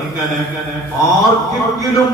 ഇങ്ങനെ ആർക്കെങ്കിലും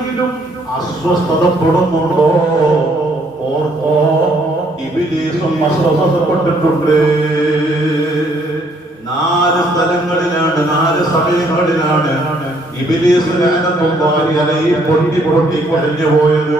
അസ്വസ്ഥതപ്പെടുന്നുണ്ടോ ഓർക്കോ ഇബിലീസും അസ്വസ്ഥതപ്പെട്ടിട്ടുണ്ട് നാല് സ്ഥലങ്ങളിലാണ് നാല് സമയങ്ങളിലാണ് ഇബിലീസ് പൊട്ടി പൊട്ടി കൊടഞ്ഞു പോയത്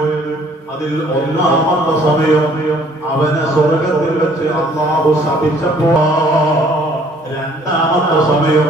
അതിൽ ഒന്നാമത്തെ സമയം അവനെ സ്വർഗത്തിൽ വെച്ച് അള്ളാഹു ശപിച്ചപ്പോ രണ്ടാമത്തെ സമയം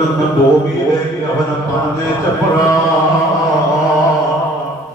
നിന്ന് ഭൂമിയിലേക്ക് അവനെ പറഞ്ഞേച്ചപ്പോഴാ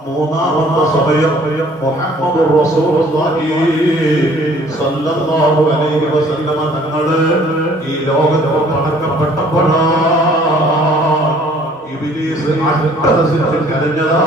മൂന്നാമത്തെ സമയം മുഹമ്മദ് അലൈഹി തങ്ങൾ ഈ ലോകത്ത് അട്ടഹസിച്ച് കരഞ്ഞതാ.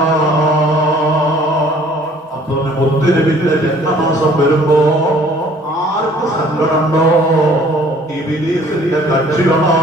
അപ്പൊ മുത്തുനബിന്റെ ജന്മമാസം വരുമ്പോ ആർക്ക് സങ്കടമുണ്ടോ? ഇബിലീസിന്റെ കക്ഷികളാ